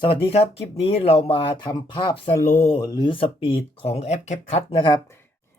สวัสดีครับคลิปนี้เรามาทำภาพสโลว์หรือสปีดของแอป CapCut นะครับ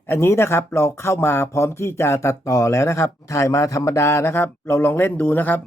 อันนี้นะครับเราเข้ามาพร้อมที่จะตัดต่อแล้วนะครับ ถ่ายมาธรรมดานะครับ เราลองเล่นดูนะครับ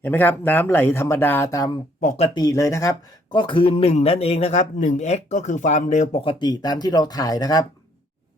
เห็นไหมครับ น้ำไหลธรรมดาตามปกติเลยนะครับ ก็คือ 1 นั่นเองนะครับ 1x ก็คือความเร็วปกติตามที่เราถ่ายนะครับ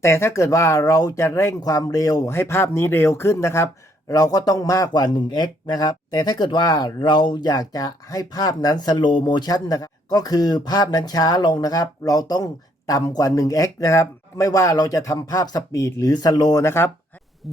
แต่ถ้าเกิดว่าเราจะเร่งความเร็วให้ภาพนี้เร็วขึ้นนะครับ เราก็ต้องมากกว่า 1x นะครับ แต่ถ้าเกิดว่าเราอยากจะให้ภาพนั้น slow motion นะครับ ก็คือภาพนั้นช้าลงนะครับ เราต้องต่ำกว่า 1x นะครับ ไม่ว่าเราจะทำภาพสปีดหรือ slow นะครับ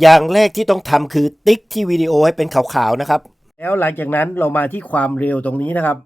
อย่างแรกที่ต้องทำคือติ๊กที่วิดีโอให้เป็นขาวๆนะครับ แล้วหลังจากนั้นเรามาที่ความเร็วตรงนี้นะครับ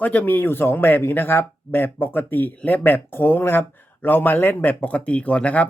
ก็จะมีอยู่ 2 แบบอีกนะครับ แบบปกติและแบบโค้งนะครับ เรามาเล่นแบบปกติก่อนนะครับ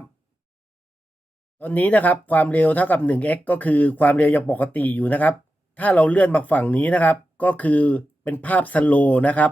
ตอนนี้นะครับความเร็วเท่ากับ 1x ก็คือความเร็วยังปกติอยู่นะครับ ถ้าเราเลื่อนมาฝั่งนี้นะครับ ก็คือเป็นภาพสโลว์นะครับ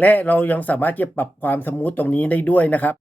และเรายังสามารถจะปรับความสมูทตรงนี้ได้ด้วยนะครับ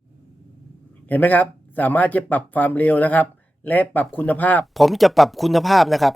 เห็นไหมครับ สามารถจะปรับความเร็วนะครับ และปรับคุณภาพ ผมจะปรับคุณภาพนะครับ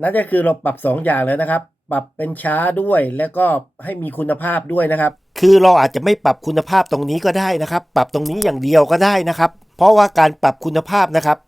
นั่นก็คือเราปรับ 2 อย่างเลยนะครับ ปรับเป็นช้าด้วยแล้วก็ให้มีคุณภาพด้วยนะครับ คือเราอาจจะไม่ปรับคุณภาพตรงนี้ก็ได้นะครับ ปรับตรงนี้อย่างเดียวก็ได้นะครับ เพราะว่าการปรับคุณภาพนะครับ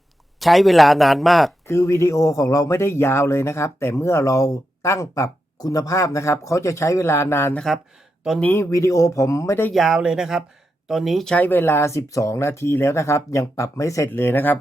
ใช้เวลานานมาก คือวิดีโอของเราไม่ได้ยาวเลยนะครับ แต่เมื่อเราตั้งปรับคุณภาพนะครับเขาจะใช้เวลานานนะครับ ตอนนี้วิดีโอผมไม่ได้ยาวเลยนะครับ ตอนนี้ใช้เวลา 12 นาทีแล้วนะครับ ยังปรับไม่เสร็จเลยนะครับ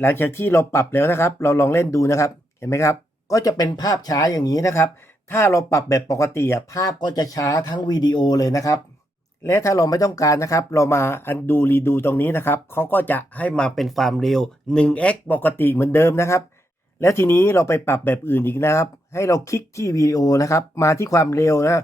หลังจากที่เราปรับแล้วนะครับ เราลองเล่นดูนะครับ เห็นไหมครับ ก็จะเป็นภาพช้าอย่างนี้นะครับ ถ้าเราปรับแบบปกติภาพก็จะช้าทั้งวิดีโอเลยนะครับ และถ้าเราไม่ต้องการนะครับ เรามาอันดูรีดูตรงนี้นะครับเขาก็จะให้มาเป็นความเร็ว 1x ปกติเหมือนเดิมนะครับ แล้วทีนี้เราไปปรับแบบอื่นอีกนะครับ ให้เราคลิกที่วิดีโอนะครับ มาที่ความเร็วนะ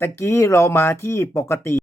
ตะกี้เรามาที่ปกติ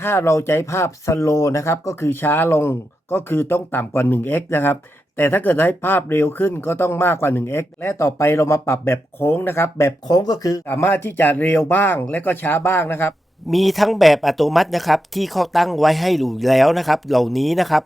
ถ้าเราใช้ภาพสโลนะครับ ก็คือช้าลงก็คือต้องต่ำกว่า 1x นะครับ แต่ถ้าเกิดให้ภาพเร็วขึ้นก็ต้องมากกว่า 1x และต่อไปเรามาปรับแบบโค้งนะครับ แบบโค้งก็คือสามารถที่จะเร็วบ้างและก็ช้าบ้างนะครับ มีทั้งแบบอัตโนมัตินะครับ ที่เขาตั้งไว้ให้อยู่แล้วนะครับ เหล่านี้นะครับ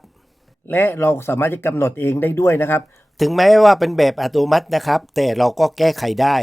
และเราสามารถจะกำหนดเองได้ด้วยนะครับ ถึงแม้ว่าเป็นแบบอัตโนมัตินะครับ แต่เราก็แก้ไขได้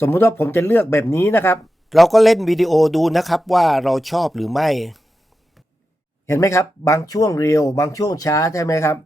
สมมุติว่าผมจะเลือกแบบนี้นะครับ เราก็เล่นวิดีโอดูนะครับว่าเราชอบหรือไม่ เห็นไหมครับ บางช่วงเร็ว บางช่วงช้าใช่ไหมครับ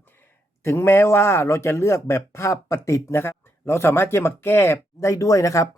ถึงแม้ว่าเราจะเลือกแบบภาพประติดนะครับ เราสามารถที่จะมาแก้ได้ด้วยนะครับ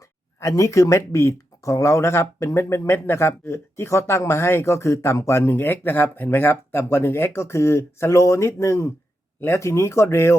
อันนี้คือเม็ดบีด ของเรานะครับเป็นเม็ดเม็ดเม็ดนะครับที่เขาตั้งมาให้ก็คือต่ำกว่า 1x นะครับเห็นไหมครับต่ำกว่า 1x ก็คือสโลนิดนึง แล้วทีนี้ก็เร็ว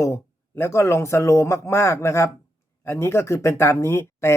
แล้วก็ลงสโลมากๆนะครับ อันนี้ก็คือเป็นตามนี้แต่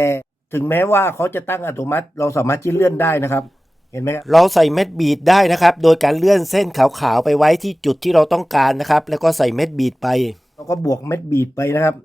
ถึงแม้ว่าเขาจะตั้งอัตโนมัติ เราสามารถที่เลื่อนได้นะครับเห็นไหมครับเราใส่เม็ดบีดได้นะครับ โดยการเลื่อนเส้นขาวๆไปไว้ที่จุดที่เราต้องการนะครับ แล้วก็ใส่เม็ดบีดไป เราก็บวกเม็ดบีดไปนะครับ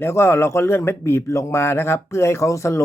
แล้วก็เราก็เลื่อนเม็ดบีดลงมานะครับ เพื่อให้เขาสโล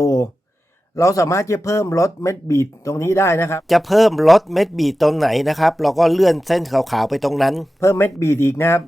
เราสามารถที่จะเพิ่มลดเม็ดบีดตรงนี้ได้นะครับ จะเพิ่มลดเม็ดบีดตรงไหนนะครับ เราก็เลื่อนเส้นขาวๆไปตรงนั้น เพิ่มเม็ดบีดอีกนะครับ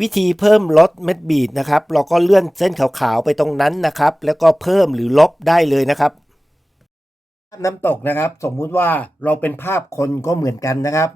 วิธีเพิ่มลดเม็ดบีดนะครับ เราก็เลื่อนเส้นขาวๆไปตรงนั้นนะครับ แล้วก็เพิ่มหรือลบได้เลยนะครับ ภาพน้ำตกนะครับ สมมุติว่าเราเป็นภาพคนก็เหมือนกันนะครับ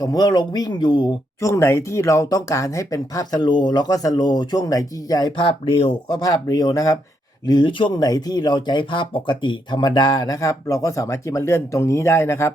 สมมติว่าเราวิ่งอยู่ช่วงไหนที่เราต้องการให้เป็นภาพสโลว์เราก็สโลว์ช่วงไหนที่จะให้ภาพเร็วก็ภาพเร็วนะครับ หรือช่วงไหนที่เราใช้ภาพปกติธรรมดานะครับ เราก็สามารถที่มาเลื่อนตรงนี้ได้นะครับ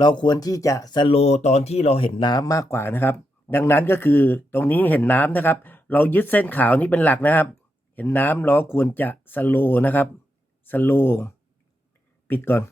เราควรที่จะสโลตอนที่เราเห็นน้ำมากกว่านะครับ ดังนั้นก็คือตรงนี้เห็นน้ำนะครับ เรายึดเส้นขาวนี้เป็นหลักนะครับ เห็นน้ำเราควรจะสโลนะครับสโลปิดก่อน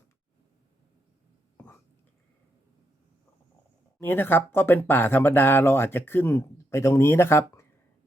นี้นะครับก็เป็นป่าธรรมดาเราอาจจะขึ้นไปตรงนี้นะครับ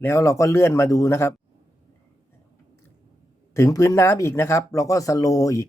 แล้วเราก็เลื่อนมาดูนะครับ ถึงพื้นน้ำอีกนะครับ เราก็สโลอีก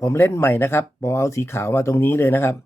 ผมเล่นใหม่นะครับผมเอาสีขาวมาตรงนี้เลยนะครับ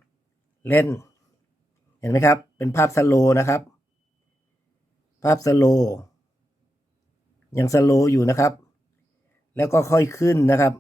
เล่น เห็นไหมครับ เป็นภาพสโลนะครับ ภาพสโลยังสโลอยู่นะครับ แล้วก็ค่อยขึ้นนะครับ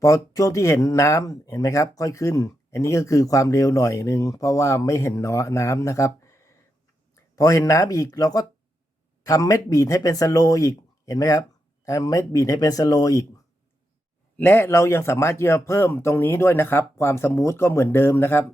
พอช่วงที่เห็นน้ำเห็นไหมครับ ค่อยขึ้น อันนี้ก็คือความเร็วหน่อยหนึ่งเพราะว่าไม่เห็นนาะน้ำนะครับ พอเห็นน้ำอีกเราก็ทำเม็ดบีดให้เป็นสโลอีก เห็นไหมครับทำเม็ดบีดให้เป็นสโลอีก และเรายังสามารถที่จะเพิ่มตรงนี้ด้วยนะครับ ความสมูทก็เหมือนเดิมนะครับ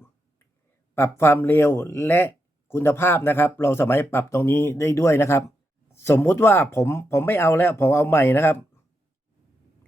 ปรับความเร็วและคุณภาพนะครับ เราสามารถปรับตรงนี้ได้ด้วยนะครับ สมมุติว่าผมผมไม่เอาแล้วผมเอาใหม่นะครับ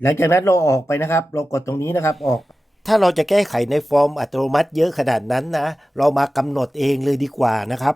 หลังจากนั้นเราออกไปนะครับ เรากดตรงนี้นะครับออก ถ้าเราจะแก้ไขในฟอร์มอัตโนมัติเยอะขนาดนั้นนะ เรามากำหนดเองเลยดีกว่านะครับ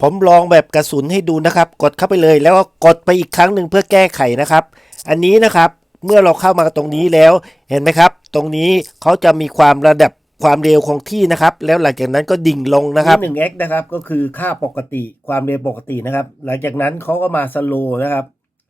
ผมลองแบบกระสุนให้ดูนะครับ กดเข้าไปเลย แล้วก็กดไปอีกครั้งหนึ่งเพื่อแก้ไขนะครับ อันนี้นะครับเมื่อเราเข้ามาตรงนี้แล้วเห็นไหมครับ ตรงนี้เขาจะมีความระดับความเร็วคงที่นะครับ แล้วหลังจากนั้นก็ดิ่งลงนะครับ1 x นะครับก็คือค่าปกติความเร็วปกตินะครับ หลังจากนั้นเขาก็มาสโลนะครับ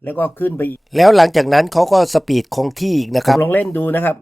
แล้วก็ขึ้นไปอีกแล้วหลังจากนั้นเขาก็สปีดคงที่อีกนะครับลองเล่นดูนะครับ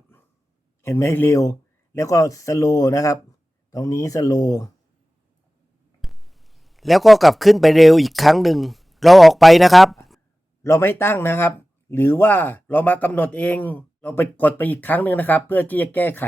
เห็นไหมเร็ว แล้วก็สโลนะครับ ตรงนี้สโล แล้วก็กลับขึ้นไปเร็วอีกครั้งหนึ่ง เราออกไปนะครับ เราไม่ตั้งนะครับ หรือว่าเรามากำหนดเอง เราไปกดไปอีกครั้งหนึ่งนะครับ เพื่อที่จะแก้ไข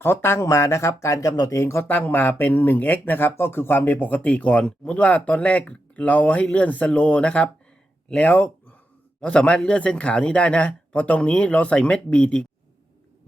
เขาตั้งมานะครับ การกำหนดเองเขาตั้งมาเป็น 1x นะครับ ก็คือความเร็วปกติก่อน สมมติว่าตอนแรกเราให้เลื่อนสโลนะครับ แล้วเราสามารถเลื่อนเส้นขานี้ได้นะ พอตรงนี้เราใส่เม็ดบีดอีก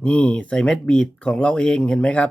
นี่ใส่เม็ดบีดของเราเองเห็นไหมครับ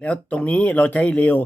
แล้วตรงนี้เราใช้เร็ว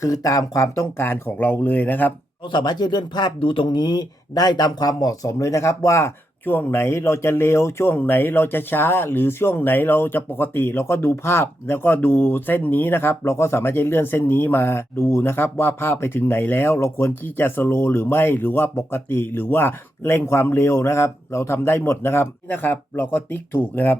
คือตามความต้องการของเราเลยนะครับ เราสามารถจะเลื่อนภาพดูตรงนี้ได้ตามความเหมาะสมเลยนะครับว่าช่วงไหนเราจะเร็วช่วงไหนเราจะช้า หรือช่วงไหนเราจะปกติ เราก็ดูภาพแล้วก็ดูเส้นนี้นะครับ เราก็สามารถจะเลื่อนเส้นนี้มาดูนะครับ ว่าภาพไปถึงไหนแล้ว เราควรที่จะสโลว์หรือไม่หรือว่าปกติหรือว่าเร่งความเร็วนะครับ เราทำได้หมดนะครับนี่นะครับ เราก็ติ๊กถูกนะครับ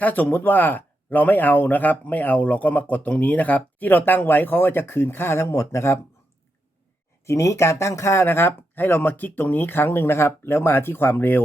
ถ้าสมมุติว่า เราไม่เอานะครับ ไม่เอาเราก็มากดตรงนี้นะครับ ที่เราตั้งไว้เขาก็จะคืนค่าทั้งหมดนะครับ ทีนี้การตั้งค่านะครับ ให้เรามาคลิกตรงนี้ครั้งหนึ่งนะครับ แล้วมาที่ความเร็ว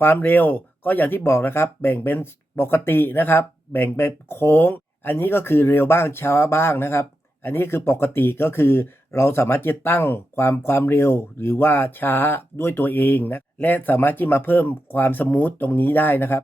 ความเร็วก็อย่างที่บอกนะครับ แบ่งเป็นปกตินะครับ แบ่งเป็นโค้ง อันนี้ก็คือเร็วบ้างช้าบ้างนะครับ อันนี้คือปกติก็คือ เราสามารถจะตั้งความความเร็วหรือว่าช้าด้วยตัวเองนะและสามารถที่มาเพิ่มความสมูทตรงนี้ได้นะครับ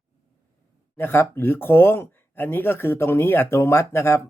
นะครับ หรือโค้ง อันนี้ก็คือตรงนี้อัตโนมัตินะครับ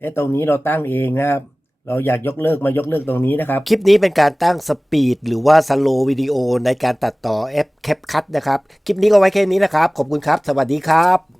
และตรงนี้เราตั้งเองนะครับ เราอยากยกเลิกมายกเลิกตรงนี้นะครับ คลิปนี้เป็นการตั้งสปีดหรือว่าสโลวิดีโอในการตัดต่อแอปแคปคัตนะครับ คลิปนี้ก็ไว้แค่นี้นะครับ ขอบคุณครับ สวัสดีครับ